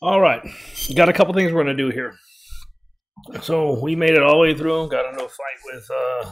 All right, got a couple things we're gonna do here. So we made it all the way through. Got into a fight with uh,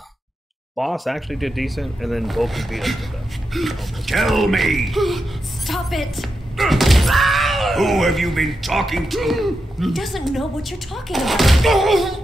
boss. Actually, did decent, and then Vulcan beat us to death. Tell me, Stop it! who have you been talking to? He doesn't know what you're talking about.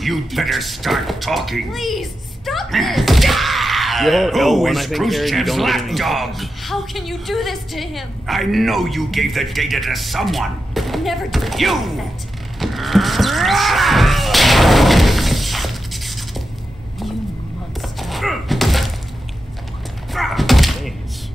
You'd better start talking. Please, stop this! You hold Who L1, is I think, Harry, you Khrushchev's don't get any- lapdog? How can you do this to him? I know you gave the data to someone. Never do You! that. You monster. Thanks.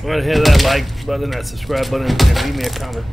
Go ahead and hit that like button, that subscribe button, and leave me a comment.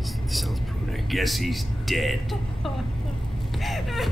This, this sounds I guess he's dead.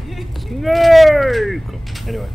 Yay! Cool. Anyway.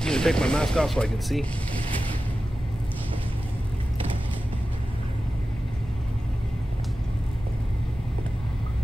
I'm gonna take my mask off so I can see.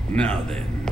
Now then,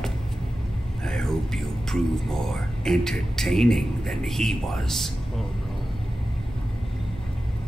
I hope you'll prove more entertaining than he was. Oh no.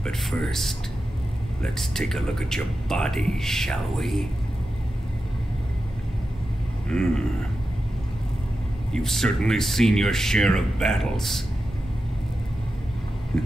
But first, let's take a look at your body, shall we? Hmm. You've certainly seen your share of battles.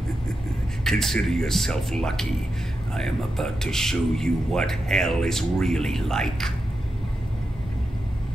Consider yourself lucky. I am about to show you what hell is really like.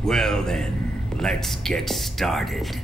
Well then, let's get started.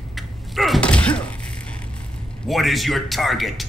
What is your target?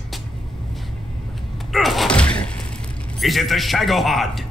Is it the Shagohod?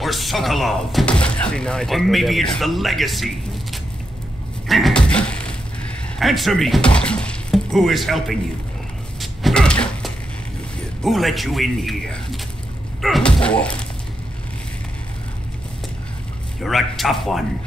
Or Sokolov? See, now I take Or maybe it's the Legacy? Answer me! Who is helping you? Who let you in here? You're a tough one,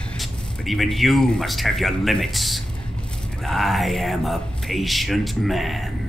but even you must have your limits. And I am a patient man.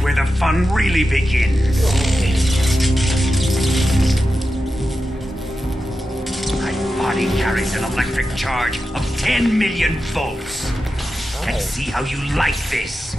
Where the fun really begins. My body carries an electric charge of 10 million volts. Let's see how you like this.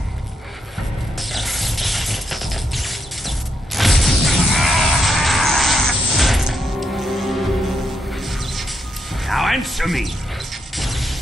Now answer me.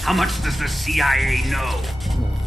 How much does the CIA know?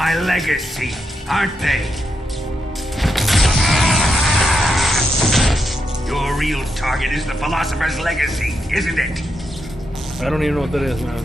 My legacy, aren't they? Your real target is the Philosopher's Legacy, isn't it? I don't even know what that is, man.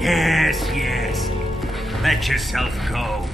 Yes, yes. Let yourself go.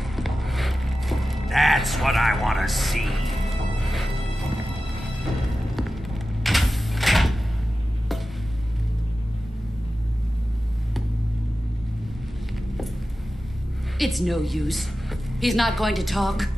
That's what I want to see. It's no use. He's not going to talk.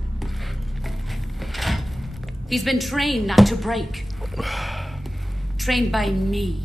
He's been trained not to break. Trained by me.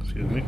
Excuse me.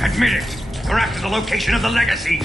Admit it. After the location of the legacy.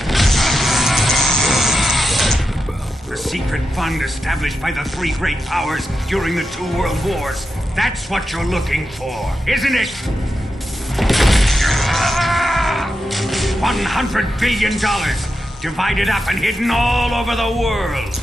The secret fund established by the three great powers during the two world wars. That's what you're looking for, isn't it? $100 billion divided up and hidden all over the world.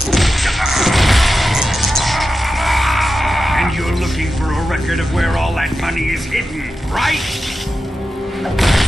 And you're looking for a record of where all that money is hidden, right?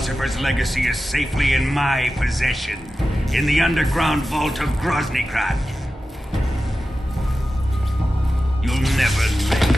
Philosopher's legacy is safely in my possession, in the underground vault of Groznygrad. You'll never live.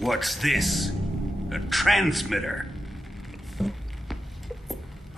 What's this? A transmitter?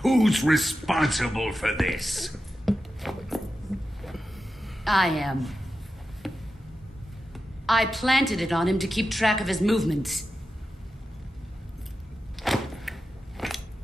Who's responsible for this? I am. I planted it on him to keep track of his movements.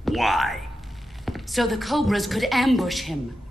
Why? So the Cobras could ambush him.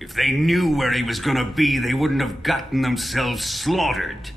If they knew where he was gonna be, they wouldn't have gotten themselves slaughtered.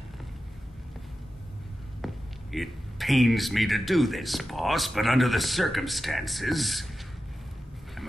It pains me to do this, boss, but under the circumstances,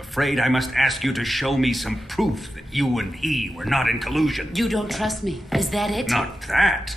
afraid I must ask you to show me some proof that you and he were not in collusion. You don't trust me. Is that it? Not that,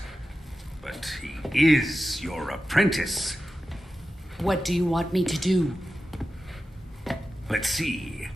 but he is your apprentice. What do you want me to do? Let's see.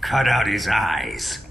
Cut out his eyes.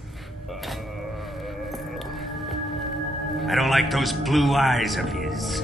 I don't like those blue eyes of his.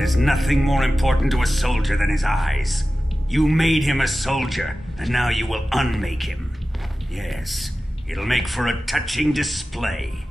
There's nothing more important to a soldier than his eyes. You made him a soldier, and now you will unmake him. Yes, it'll make for a touching display.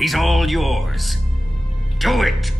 He's all yours. Do it!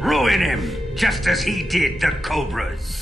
Ruin him, just as he did the Cobras.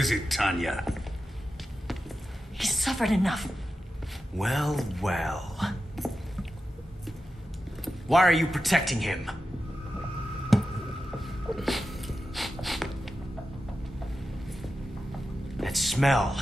Is it, Tanya? He's suffered enough. Well, well. Why are you protecting him? That smell.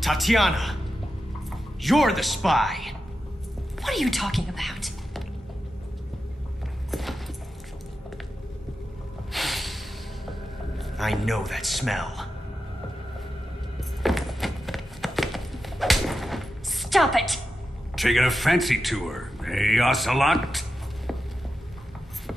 Tatiana! You're the spy! What are you talking about? I know that smell. Stop it! Taking a fancy tour, eh, Ocelot?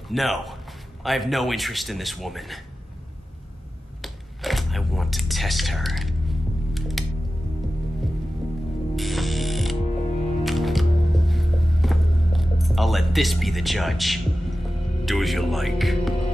No, I have no interest in this woman. I want to test her. I'll let this be the judge. Do as you like.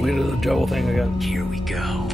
We do the double thing again. Here we go.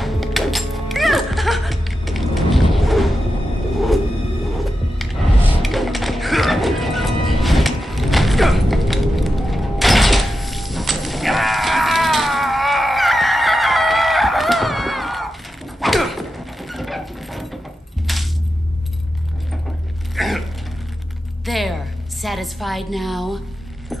Satisfied now?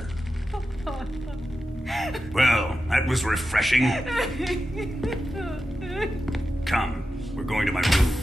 Well, that was refreshing. Come, we're going to my room.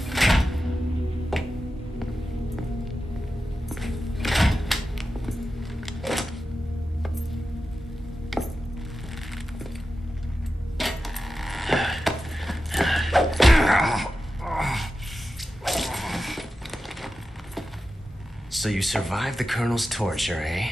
So you survived the Colonel's torture, eh?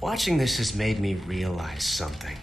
Watching this has made me realize something.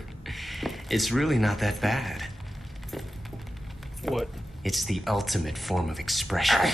it's really not that bad. What? It's the ultimate form of expression.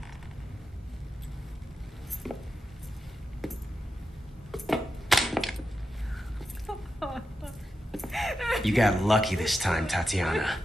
You got lucky this time, Tatiana.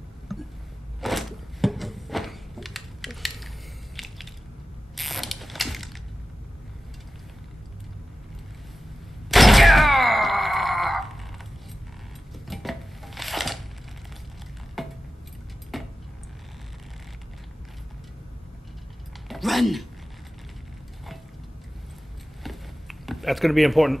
That's going to be important.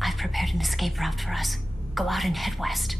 I've prepared an escape route for us. Go out and head west.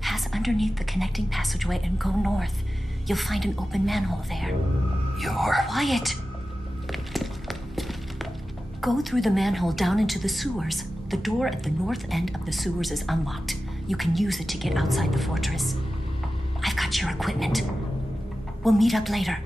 Pass underneath the connecting passageway and go north. You'll find an open manhole there. You're. Quiet! Go through the manhole down into the sewers. The door at the north end of the sewers is unlocked. You can use it to get outside the fortress. I've got your equipment. We'll meet up later.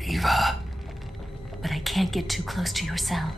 Eva. But I can't get too close to your cell.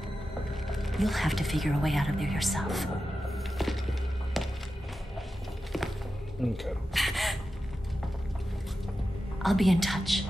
You'll have to figure a way out of there yourself. Okay. I'll be in touch.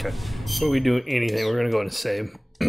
Okay. Before we do anything, we're going to go and save.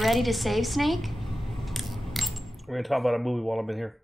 Ready to save, Snake? We're going to talk about a movie while I'm in here.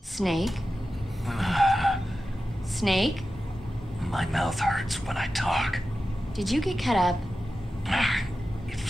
Snake? Snake? My mouth hurts when I talk. Did you get cut up?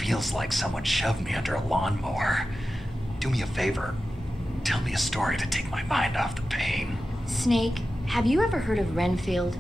Feels like someone shoved me under a lawnmower. Do me a favor. Tell me a story to take my mind off the pain. Snake, have you ever heard of Renfield?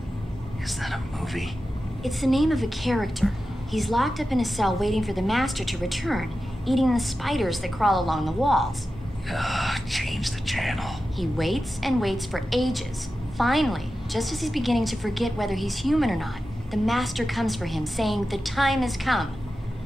Is that a movie? It's the name of a character. He's locked up in a cell waiting for the master to return, eating the spiders that crawl along the walls. Ugh, change the channel. He waits and waits for ages. Finally, just as he's beginning to forget whether he's human or not, the master comes for him, saying the time has come.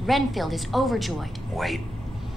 Renfield is overjoyed. Wait,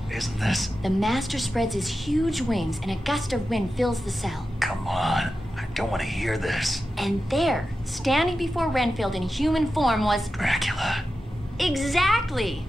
isn't this? The master spreads his huge wings, and a gust of wind fills the cell. Come on. I don't want to hear this. And there, standing before Renfield in human form, was Dracula. Exactly!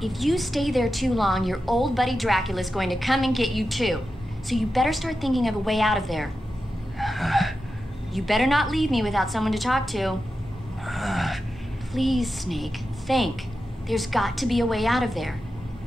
If you stay there too long, your old buddy Dracula's going to come and get you too. So you better start thinking of a way out of there. You better not leave me without someone to talk to. Please, Snake, think. There's got to be a way out of there.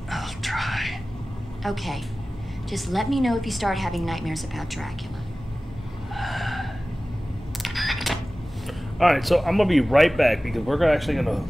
I'll try. Okay. Just let me know if you start having nightmares about Dracula. All right, so I'm gonna be right back because we're actually gonna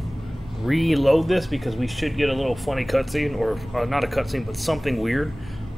reload this because we should get a little funny cutscene or uh, not a cutscene, but something weird.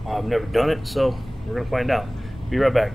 I've never done it, so we're gonna find out. Be right back.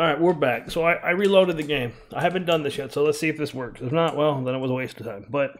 All right, we're back. So I, I reloaded the game. I haven't done this yet, so let's see if this works. If not, well, then it was a waste of time. But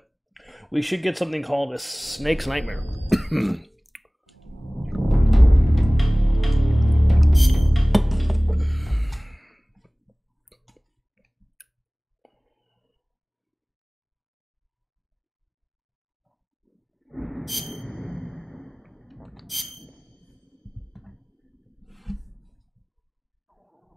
we should get something called a Snake's Nightmare.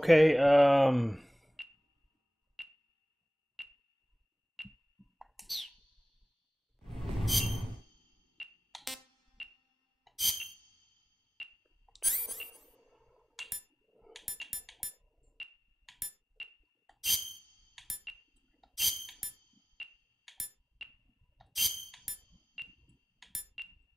Okay, um.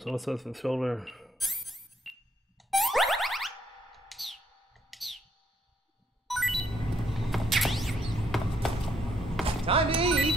Alright, so what's this the shoulder? Time to eat.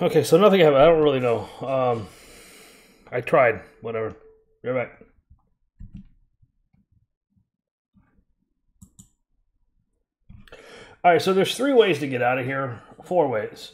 Okay, so nothing happened. I don't really know. Um, I tried. Whatever. Be right back. All right, so there's three ways to get out of here. Four ways.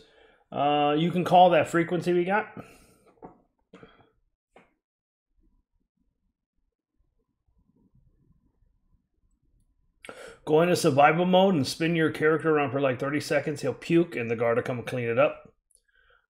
Uh, you can call that frequency we got. Go into survival mode and spin your character around for like 30 seconds. He'll puke and the guard will come and clean it up.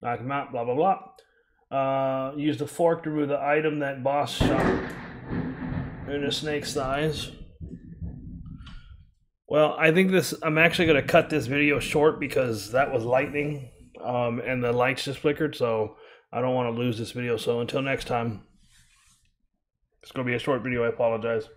Knock him out, blah, blah, blah. Uh, use the fork to remove the item that boss shot in the snake's thighs. Well, I think this, I'm actually going to cut this video short because that was lightning um, and the lights just flickered, so I don't want to lose this video. So until next time, it's going to be a short video. I apologize.